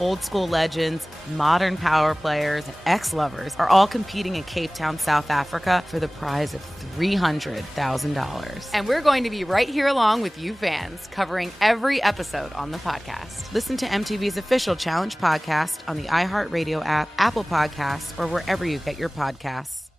Old school legends, modern power players, and ex lovers are all competing in Cape Town, South Africa for the prize of $300,000. And we're going to be right here along with you fans, covering every episode on the podcast. Listen to MTV's official Challenge podcast on the iHeartRadio app, Apple Podcasts, or wherever you get your podcasts.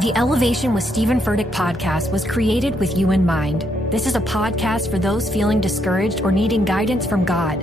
The Elevation with Stephen Furtick podcast was created with you in mind. This is a podcast for those feeling discouraged or needing guidance from God.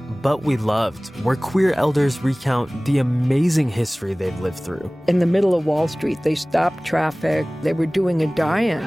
But We Loved, where queer elders recount the amazing history they've lived through. In the middle of Wall Street, they stopped traffic, they were doing a die in.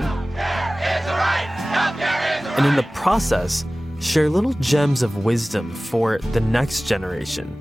And in the process, share little gems of wisdom for the next generation.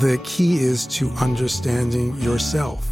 The key is to understanding yourself,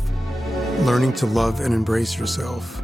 learning to love and embrace yourself.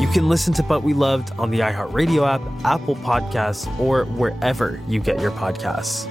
You can listen to But We Loved on the iHeartRadio app, Apple Podcasts, or wherever you get your podcasts.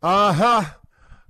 Uh huh.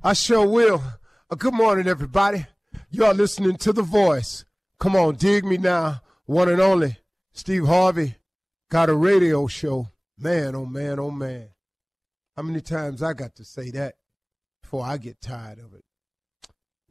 I sure will. Uh, good morning, everybody. You are listening to The Voice. Come on, dig me now. One and only. Steve Harvey got a radio show. Man, oh man, oh man. How many times I got to say that before I get tired of it?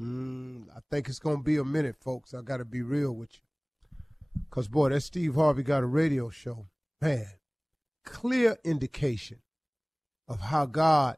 Mm, I think it's going to be a minute, folks. I got to be real with you. Because, boy, that Steve Harvey got a radio show. Man, clear indication of how God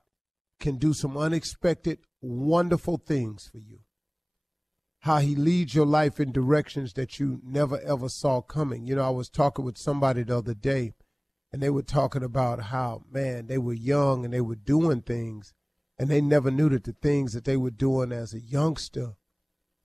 can do some unexpected, wonderful things for you how he leads your life in directions that you never ever saw coming. You know, I was talking with somebody the other day and they were talking about how, man, they were young and they were doing things and they never knew that the things that they were doing as a youngster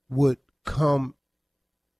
would come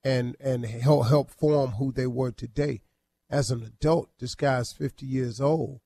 and and help help form who they were today. As an adult, this guy's 50 years old.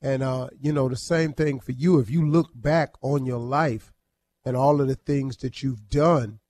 And uh, you know, the same thing for you. If you look back on your life and all of the things that you've done,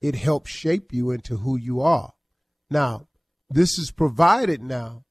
it helps shape you into who you are. Now, this is provided now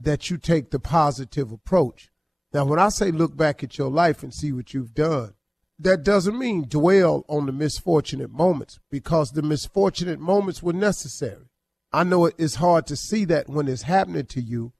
that you take the positive approach. Now, when I say look back at your life and see what you've done, that doesn't mean dwell on the misfortunate moments because the misfortunate moments were necessary. I know it's hard to see that when it's happening to you,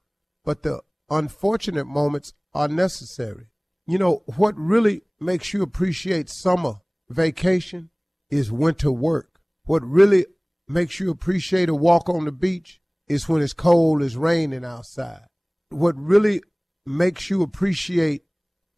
but the unfortunate moments are necessary. You know, what really makes you appreciate summer vacation is winter work. What really makes you appreciate a walk on the beach is when it's cold, it's raining outside. What really makes you appreciate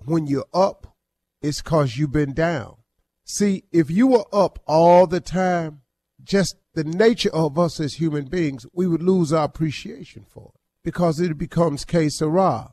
when you're up is because you've been down. See, if you were up all the time, just the nature of us as human beings, we would lose our appreciation for it because it becomes que sera,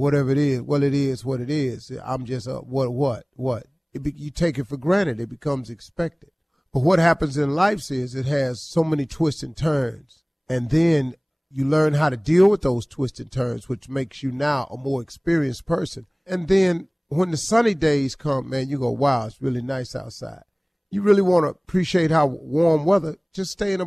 whatever it is. Well, it is what it is. I'm just a what, what, what. Be, you take it for granted. It becomes expected. But what happens in life is it has so many twists and turns. And then you learn how to deal with those twists and turns, which makes you now a more experienced person. And then when the sunny days come, man, you go, wow, it's really nice outside. You really want to appreciate how warm weather, just stay in a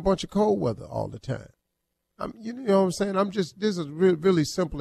bunch of cold weather all the time. I'm, you know what I'm saying? I'm just, this is really, really simple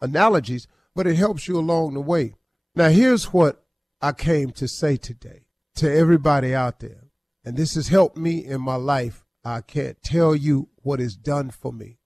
analogies, but it helps you along the way. Now, here's what I came to say today to everybody out there, and this has helped me in my life. I can't tell you what it's done for me,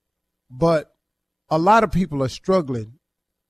but a lot of people are struggling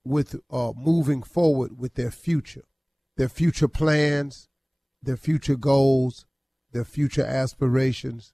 with uh, moving forward with their future, their future plans, their future goals, their future aspirations,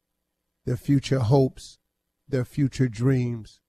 their future hopes, their future dreams,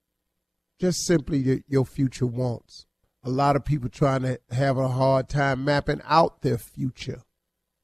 just simply your future wants. A lot of people trying to have a hard time mapping out their future,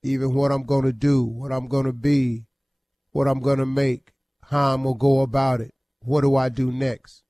even what I'm going to do, what I'm going to be, what I'm going to make, how I'm going to go about it, what do I do next.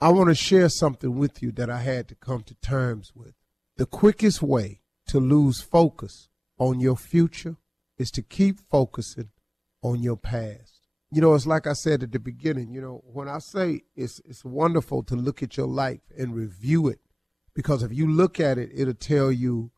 I want to share something with you that I had to come to terms with. The quickest way to lose focus on your future is to keep focusing on your past. You know, it's like I said at the beginning, you know, when I say it's it's wonderful to look at your life and review it because if you look at it, it'll tell you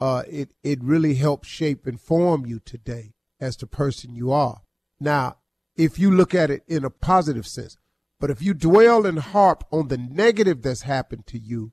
uh, it it really helps shape and form you today as the person you are. Now, if you look at it in a positive sense, but if you dwell and harp on the negative that's happened to you,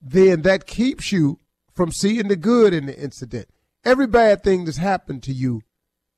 then that keeps you from seeing the good in the incident. Every bad thing that's happened to you,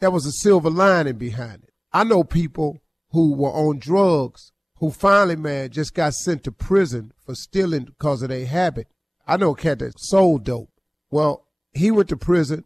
there was a silver lining behind it. I know people who were on drugs who finally, man, just got sent to prison for stealing because of their habit. I know a cat that sold dope. Well, he went to prison.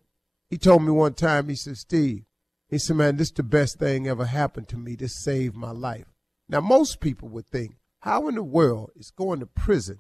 He told me one time, he said, Steve, he said, man, this is the best thing ever happened to me. This saved my life. Now, most people would think, how in the world is going to prison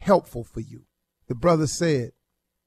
helpful for you? The brother said,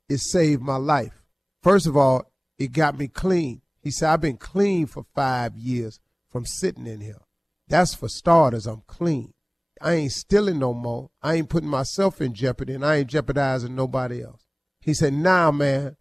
it saved my life. First of all, it got me clean. He said, I've been clean for five years from sitting in here. That's for starters. I'm clean. I ain't stealing no more. I ain't putting myself in jeopardy and I ain't jeopardizing nobody else. He said, now, nah, man,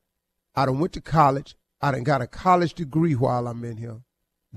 I done went to college. I done got a college degree while I'm in here.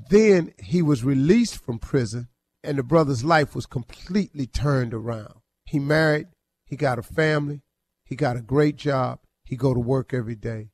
Then he was released from prison and the brother's life was completely turned around. He married. He got a family. He got a great job. He go to work every day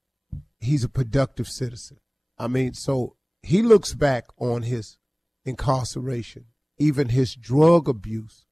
he's a productive citizen. I mean, so he looks back on his incarceration, even his drug abuse,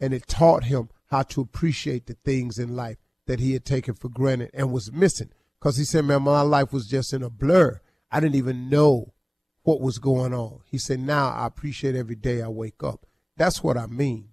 and it taught him how to appreciate the things in life that he had taken for granted and was missing. Because he said, man, my life was just in a blur. I didn't even know what was going on. He said, now I appreciate every day I wake up. That's what I mean.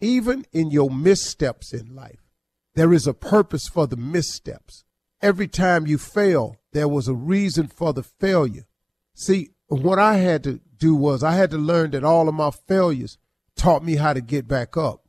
Even in your missteps in life, there is a purpose for the missteps every time you fail, there was a reason for the failure. See, what I had to do was I had to learn that all of my failures taught me how to get back up.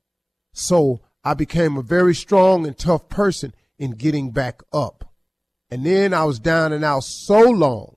So I became a very strong and tough person in getting back up. And then I was down and out so long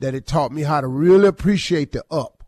that it taught me how to really appreciate the up.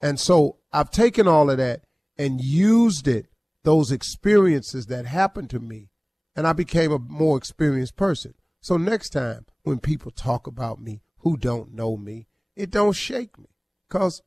And so I've taken all of that and used it, those experiences that happened to me, and I became a more experienced person. So next time when people talk about me who don't know me, it don't shake me. Cause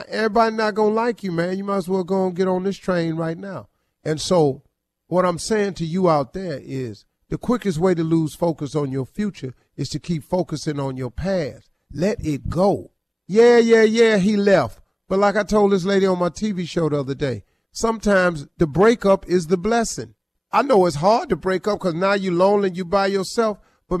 everybody not gonna like you, man. You might as well go and get on this train right now. And so what I'm saying to you out there is the quickest way to lose focus on your future is to keep focusing on your past. Let it go. Yeah, yeah, yeah, he left. But like I told this lady on my TV show the other day, sometimes the breakup is the blessing. I know it's hard to break up because now you're lonely, you by yourself. But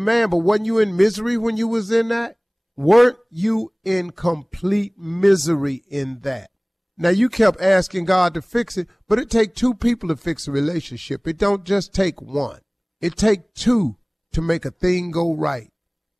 man, but weren't you in misery when you was in that? Weren't you in complete misery in that? Now you kept asking God to fix it, but it take two people to fix a relationship. It don't just take one. It take two to make a thing go right.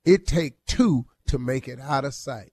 It take two to make it out of sight.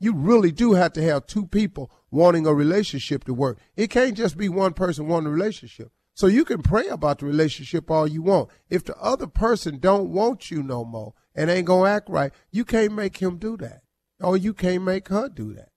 You really do have to have two people wanting a relationship to work. It can't just be one person wanting a relationship. So you can pray about the relationship all you want. If the other person don't want you no more and ain't gonna act right, you can't make him do that. Or you can't make her do that.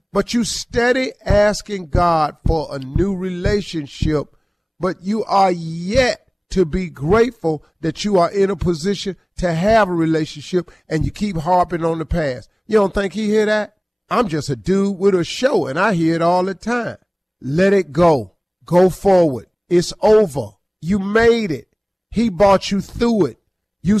But you steady asking God for a new relationship, but you are yet to be grateful that you are in a position to have a relationship and you keep harping on the past. You don't think he hear that? I'm just a dude with a show and I hear it all the time. Let it go. Go forward. It's over. You made it. He brought you through it. You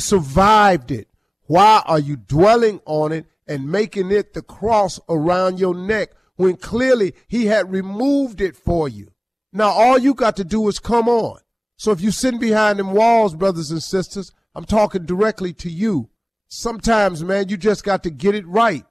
survived it. Why are you dwelling on it and making it the cross around your neck when clearly he had removed it for you? Now all you got to do is come on. So if you're sitting behind them walls, brothers and sisters, I'm talking directly to you. Sometimes, man, you just got to get it right.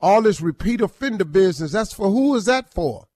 All this repeat offender business, that's for who is that for?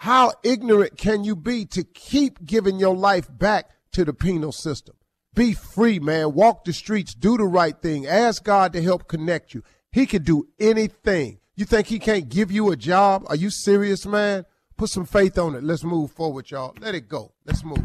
How ignorant can you be to keep giving your life back to the penal system? Be free, man. Walk the streets, do the right thing. Ask God to help connect you. He can do anything. You think he can't give you a job? Are you serious, man? Put some faith on it. Let's move forward, y'all. Let it go. Let's move.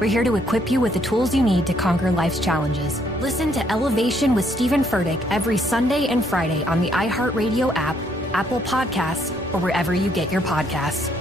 We're here to equip you with the tools you need to conquer life's challenges. Listen to Elevation with Stephen Furtick every Sunday and Friday on the iHeartRadio app, Apple Podcasts, or wherever you get your podcasts.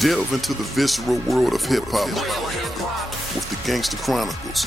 Delve into the visceral world of hip hop with the Gangster Chronicles